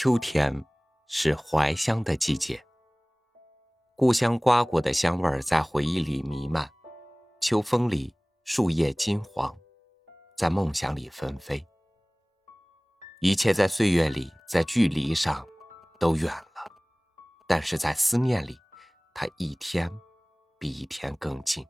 秋天是怀乡的季节，故乡瓜果的香味在回忆里弥漫。秋风里，树叶金黄，在梦想里纷飞。一切在岁月里，在距离上，都远了，但是在思念里，它一天比一天更近。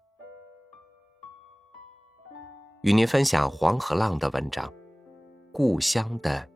与您分享黄河浪的文章，《故乡的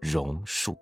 榕树》。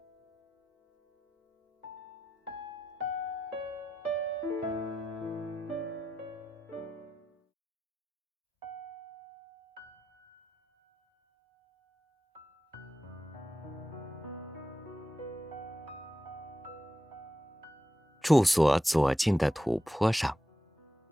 住所左近的土坡上，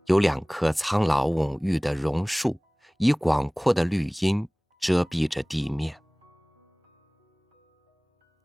有两棵苍老蓊郁的榕树，以广阔的绿荫遮蔽着地面。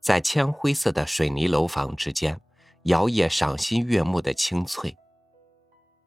在铅灰色的水泥楼房之间，摇曳赏心悦目的青翠。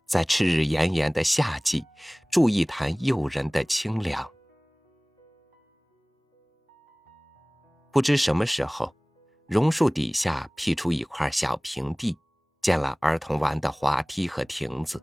在赤日炎炎的夏季，住一潭诱人的清凉。不知什么时候，榕树底下辟出一块小平地。建了儿童玩的滑梯和亭子，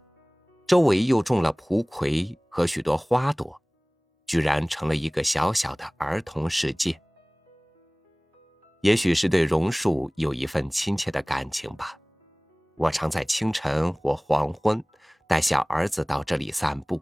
周围又种了蒲葵和许多花朵，居然成了一个小小的儿童世界。也许是对榕树有一份亲切的感情吧，我常在清晨或黄昏带小儿子到这里散步，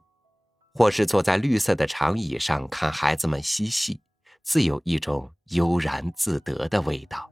或是坐在绿色的长椅上看孩子们嬉戏，自有一种悠然自得的味道。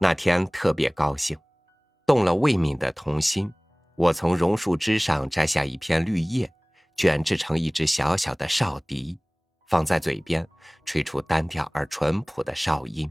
那天特别高兴，动了魏敏的童心。我从榕树枝上摘下一片绿叶，卷制成一只小小的哨笛，放在嘴边，吹出单调而淳朴的哨音。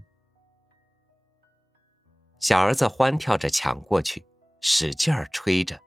小儿子欢跳着抢过去，使劲儿吹着，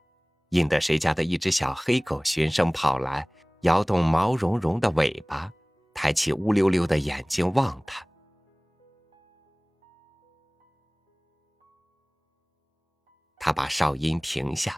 引得谁家的一只小黑狗循声跑来，摇动毛茸茸的尾巴，抬起乌溜溜的眼睛望他。他把哨音停下，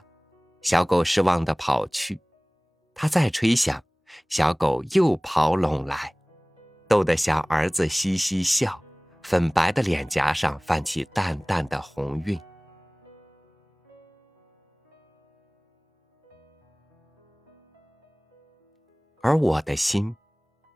小狗失望的跑去。他再吹响，小狗又跑拢来，逗得小儿子嘻嘻笑，粉白的脸颊上泛起淡淡的红晕。而我的心，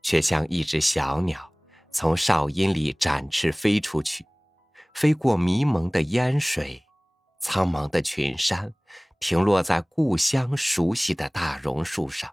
却像一只小鸟，从哨音里展翅飞出去，飞过迷蒙的烟水。苍茫的群山，停落在故乡熟悉的大榕树上。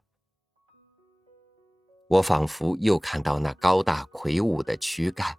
我仿佛又看到那高大魁梧的躯干，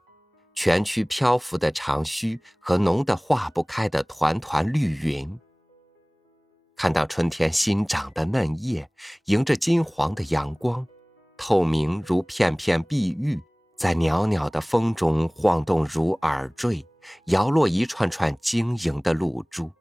蜷曲漂浮的长须和浓得化不开的团团绿云。看到春天新长的嫩叶，迎着金黄的阳光，透明如片片碧玉，在袅袅的风中晃动如耳坠。摇落一串串晶莹的露珠。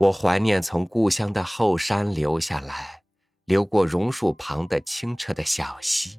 我怀念从故乡的后山流下来，流过榕树旁的清澈的小溪，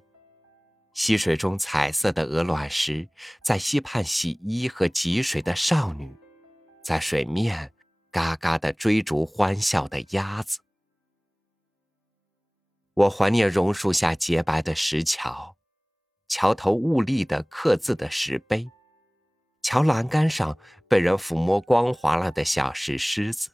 溪水中彩色的鹅卵石，在溪畔洗衣和汲水的少女，在水面嘎嘎的追逐欢笑的鸭子。我怀念榕树下洁白的石桥。桥头兀立的刻字的石碑，桥栏杆上被人抚摸光滑了的小石狮子，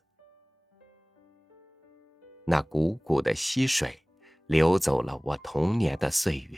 那汩汩的溪水流走了我童年的岁月，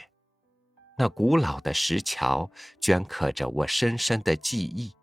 那古老的石桥镌刻着我深深的记忆。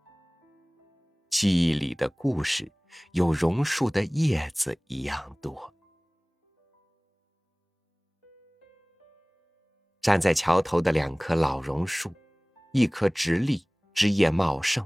记忆里的故事，有榕树的叶子一样多。站在桥头的两棵老榕树，一棵直立，枝叶茂盛；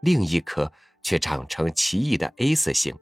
另一棵却长成奇异的 S 形，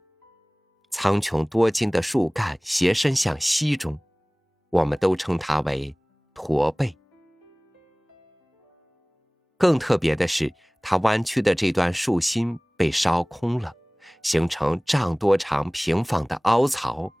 苍穹多金的树干斜伸向溪中，我们都称它为驼背。更特别的是，它弯曲的这段树心被烧空了，形成丈多长、平放的凹槽，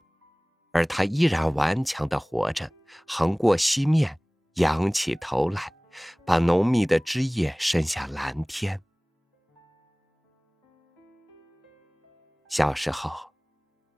而它依然顽强的活着。横过溪面，仰起头来，把浓密的枝叶伸向蓝天。小时候，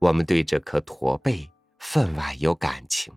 我们对这棵驼背分外有感情，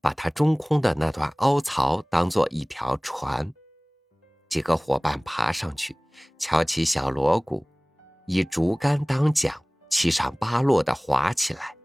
把它中空的那段凹槽当做一条船。几个伙伴爬上去，敲起小锣鼓，以竹竿当桨，七上八落的划起来。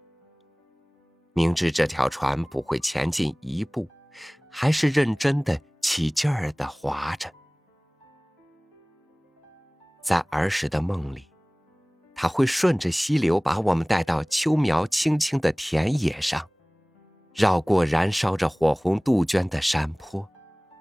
明知这条船不会前进一步，还是认真的起劲儿的划着。在儿时的梦里，它会顺着溪流把我们带到秋苗青青的田野上，绕过燃烧着火红杜鹃的山坡。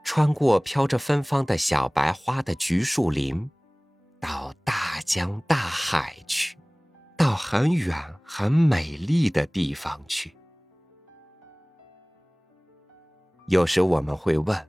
穿过飘着芬芳的小白花的橘树林，到大江大海去，到很远很美丽的地方去。有时我们会问：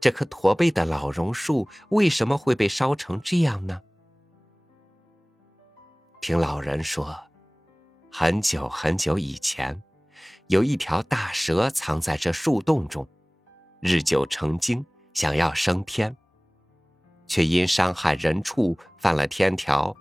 这棵驼背的老榕树为什么会被烧成这样呢？听老人说，很久很久以前，有一条大蛇藏在这树洞中。日久成精，想要升天，却因伤害人畜犯了天条，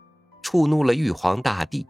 触怒了玉皇大帝。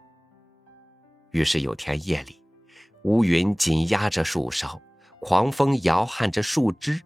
于是有天夜里，乌云紧压着树梢，狂风摇撼着树枝，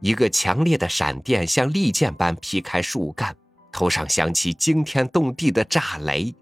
一个强烈的闪电像利剑般劈开树干，头上响起惊天动地的炸雷，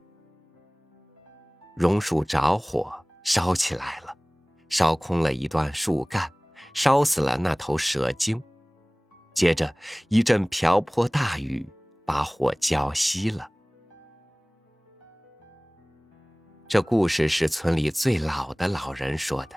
榕树着火烧起来了，烧空了一段树干。烧死了那头蛇精，接着一阵瓢泼大雨把火浇熄了。这故事是村里最老的老人说的，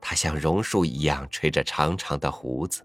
他像榕树一样吹着长长的胡子。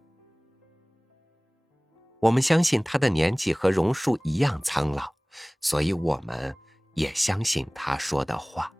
我们相信他的年纪和榕树一样苍老，所以我们也相信他说的话。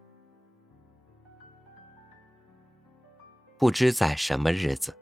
不知在什么日子，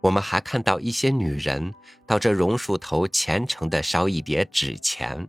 我们还看到一些女人到这榕树头虔诚的烧一叠纸钱，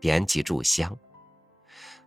点几炷香。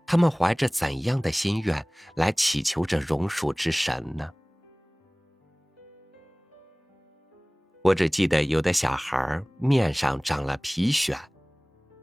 他们怀着怎样的心愿来祈求这榕树之神呢？我只记得有的小孩面上长了皮癣，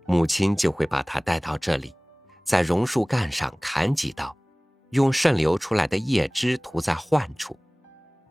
母亲就会把他带到这里，在榕树干上砍几刀，用渗流出来的叶汁涂在患处。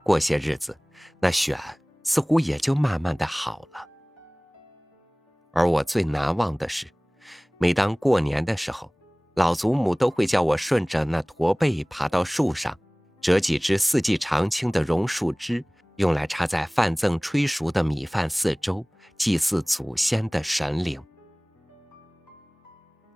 过些日子，那癣似乎也就慢慢的好了。而我最难忘的是，每当过年的时候，老祖母都会叫我顺着那驼背爬到树上，折几枝四季常青的榕树枝，用来插在饭赠炊熟的米饭四周，祭祀祖先的神灵。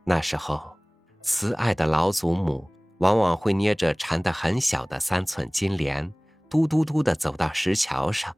那时候，慈爱的老祖母往往会捏着缠得很小的三寸金莲。嘟嘟嘟的走到石桥上，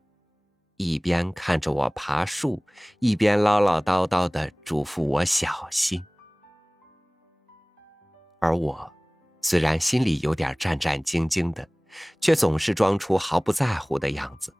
一边看着我爬树，一边唠唠叨叨的嘱咐我小心。而我，虽然心里有点战战兢兢的，却总是装出毫不在乎的样子，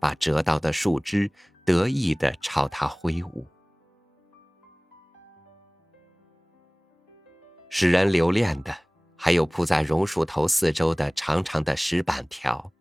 把折到的树枝得意的朝他挥舞。使人留恋的，还有铺在榕树头四周的长长的石板条。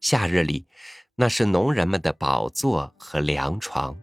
夏日里，那是农人们的宝座和凉床。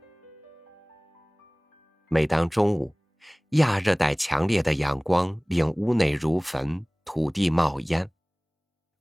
每当中午，亚热带强烈的阳光令屋内如焚，土地冒烟，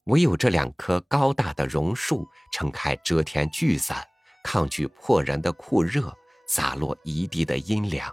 唯有这两棵高大的榕树撑开遮天巨伞，抗拒迫人的酷热，洒落一地的阴凉，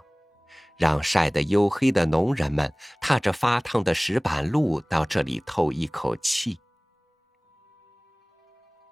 让晒得黝黑的农人们踏着发烫的石板路到这里透一口气。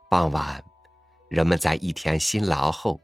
傍晚，人们在一天辛劳后，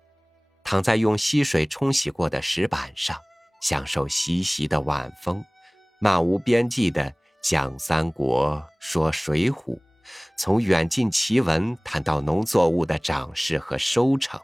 躺在用溪水冲洗过的石板上，享受习习的晚风，漫无边际的讲三国、说水浒，从远近奇闻谈到农作物的长势和收成。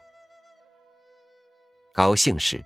高兴时，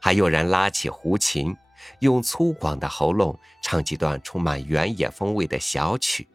还有人拉起胡琴，用粗犷的喉咙唱几段充满原野风味的小曲。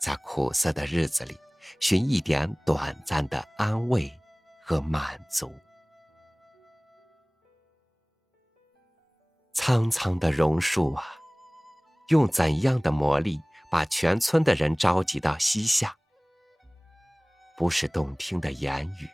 在苦涩的日子里。寻一点短暂的安慰和满足。苍苍的榕树啊，用怎样的魔力把全村的人召集到溪下？不是动听的言语，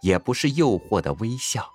也不是诱惑的微笑，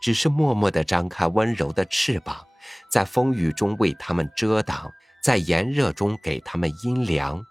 只是默默的张开温柔的翅膀，在风雨中为他们遮挡，在炎热中给他们阴凉。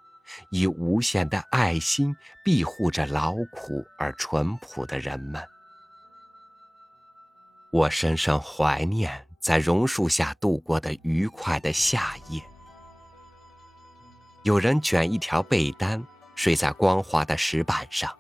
以无限的爱心庇护着劳苦而淳朴的人们。我深深怀念在榕树下度过的愉快的夏夜。有人卷一条被单睡在光滑的石板上，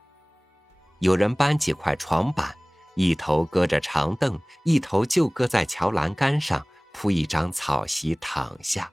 有人搬几块床板，一头搁着长凳，一头就搁在桥栏杆上铺一张草席躺下。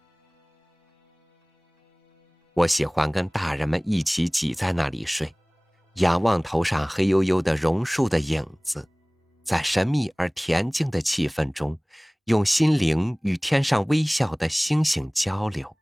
我喜欢跟大人们一起挤在那里睡，仰望头上黑黝黝的榕树的影子，在神秘而恬静的气氛中，用心灵与天上微笑的星星交流。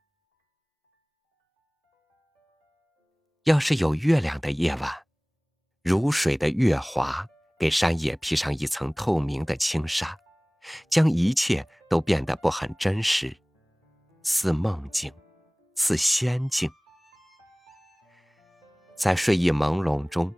要是有月亮的夜晚，如水的月华给山野披上一层透明的轻纱，将一切都变得不很真实，似梦境。似仙境，在睡意朦胧中，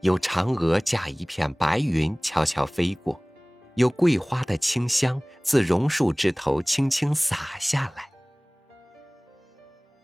有嫦娥驾一片白云悄悄飞过，有桂花的清香自榕树枝头轻轻洒下来，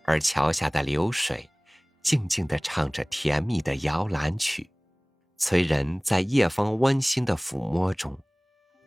而桥下的流水，静静的唱着甜蜜的摇篮曲，催人在夜风温馨的抚摸中，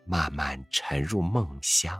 慢慢沉入梦乡。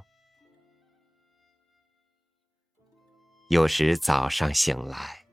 有时早上醒来，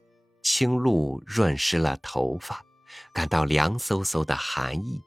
清露润湿了头发，感到凉飕飕的寒意，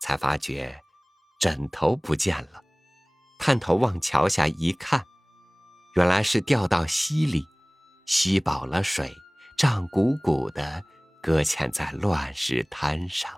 才发觉枕头不见了。探头往桥下一看，原来是掉到溪里，吸饱了水，胀鼓鼓的搁浅在乱石滩上。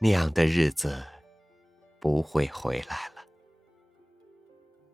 那样的日子不会回来了。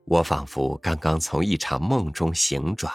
我仿佛刚刚从一场梦中醒转，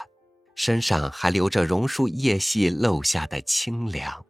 身上还留着榕树叶隙漏下的清凉。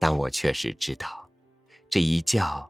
但我确实知道，这一觉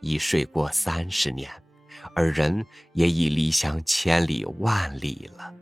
已睡过三十年，而人也已离乡千里万里了。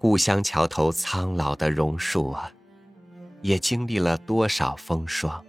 故乡桥头苍老的榕树啊，也经历了多少风霜。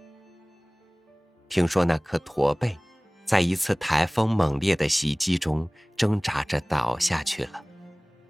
听说那棵驼背，在一次台风猛烈的袭击中挣扎着倒下去了，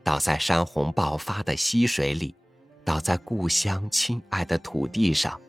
倒在山洪爆发的溪水里，倒在故乡亲爱的土地上，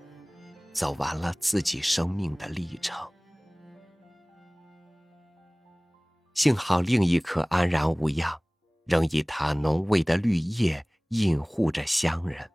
走完了自己生命的历程。幸好另一棵安然无恙，仍以它浓味的绿叶映护着乡人。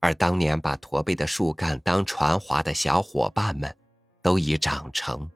而当年把驼背的树干当船划的小伙伴们，都已长成。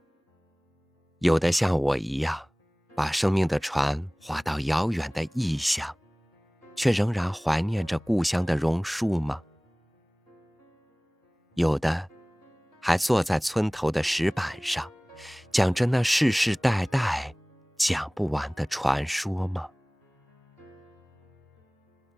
有的像我一样，把生命的船划到遥远的异乡，却仍然怀念着故乡的榕树吗？有的，还坐在村头的石板上，讲着那世世代代讲不完的传说吗？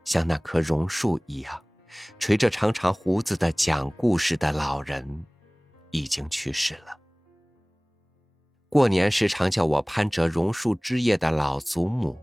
像那棵榕树一样。垂着长长胡子的讲故事的老人，已经去世了。过年时常叫我攀折榕树枝叶的老祖母，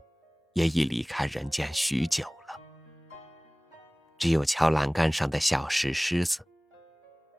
也已离开人间许久了。只有桥栏杆上的小石狮子，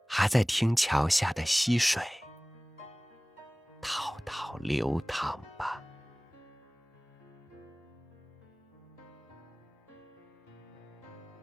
还在听桥下的溪水滔滔流淌吧。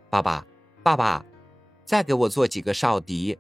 爸爸。爸爸，再给我做几个哨笛。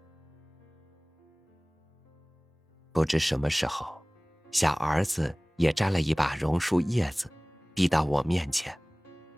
不知什么时候，小儿子也摘了一把榕树叶子，递到我面前，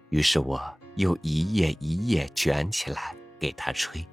于是我又一叶一叶卷起来给他吹。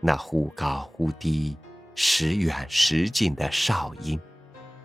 那忽高忽低、时远时近的哨音，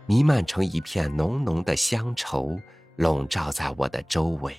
弥漫成一片浓浓的乡愁，笼罩在我的周围。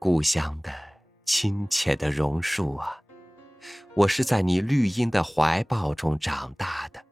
故乡的亲切的榕树啊，我是在你绿荫的怀抱中长大的。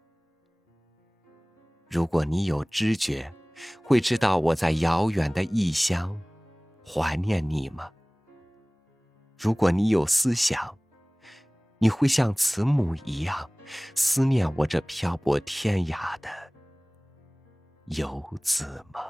如果你有知觉，会知道我在遥远的异乡怀念你吗？如果你有思想，你会像慈母一样思念我这漂泊天涯的游子吗？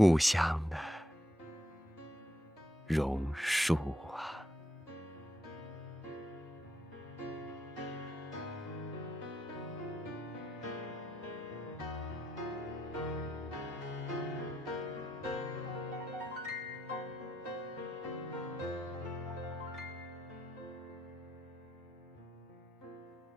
故乡的榕树啊。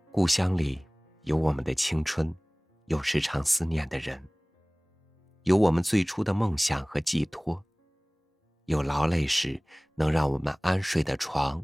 故乡里有我们的青春有时常思念的人。有我们最初的梦想和寄托，有劳累时能让我们安睡的床，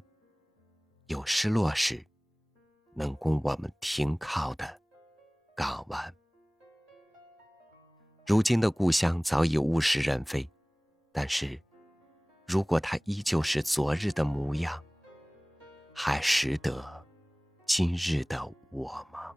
有失落时能供我们停靠的港湾。如今的故乡早已物是人非，但是，如果它依旧是昨日的模样，还识得。今日的我吗？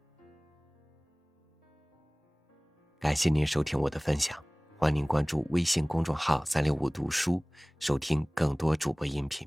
感谢您收听我的分享，欢迎您关注微信公众号“三六五读书”，收听更多主播音频。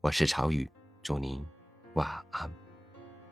我是朝雨，祝您晚安，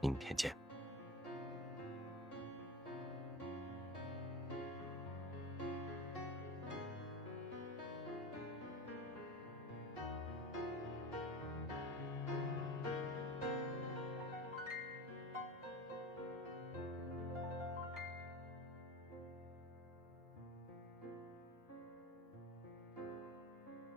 明天见。